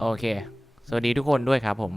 โอเค สวัสดีทุกคนด้วยครับผม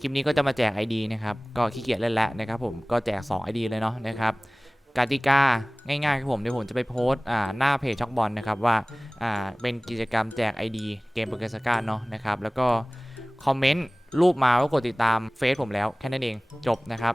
คลิปนี้ก็จะมาแจก ID นะครับ ก็ขี้เกียจเล่นแล้วนะครับผมก็แจก 2 ID เลยเนาะนะครับกติกาง่ายๆครับผมเดี๋ยวผมจะไปโพสต์อ่าหน้าเพจช็อกบอลนะครับว่าอ่าเป็นกิจกรรมแจก ID เกมโปเกสก้าเนาะนะครับแล้วก็คอมเมนต์รูปมาว่ากดติดตามเฟซผมแล้วแค่นั้นเองจบนะครับ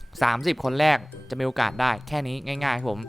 30 คนแรกจะมีโอกาสได้แค่นี้ง่ายๆครับผม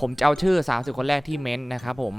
ผมจะเอาชื่อ 30 คนแรกที่เม้นต์นะครับผม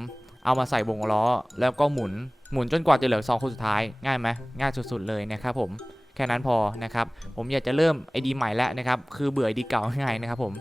เอามาใส่วงล้อแล้วก็หมุน หมุนจนกว่าจะเหลือ2คนสุดท้ายง่ายไหมง่ายสุดๆเลยนะครับผมแค่นั้นพอนะครับผมอยากจะเริ่ม ID ใหม่แล้วนะครับคือเบื่อ ID เก่าง่ายนะครับผม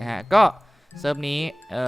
นะฮะก็เซิร์ฟนี้อ,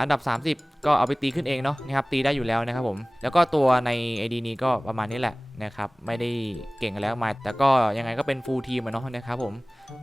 อันดับ 30 ก็เอาไปตีขึ้นเองเนาะนะครับตีได้อยู่แล้วนะครับผมแล้วก็ตัวใน ID นี้ก็ประมาณนี้แหละนะครับไม่ได้เก่งแล้วมาแต่ก็ยังไงก็เป็นฟูลทีมอะเนาะนะครับผม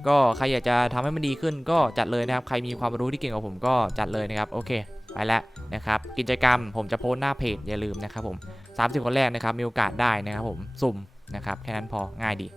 ก็ใครอยากจะทำให้มันดีขึ้นก็จัดเลยนะครับใครมีความรู้ที่เก่งกว่าผมก็จัดเลยนะครับโอเค ไปแล้วนะครับกิจกรรมผมจะโพสหน้าเพจอย่าลืมนะครับผม 30 คนแรกนะครับมีโอกาสได้นะครับผมสุ่มนะครับแค่นั้นพอง่ายดี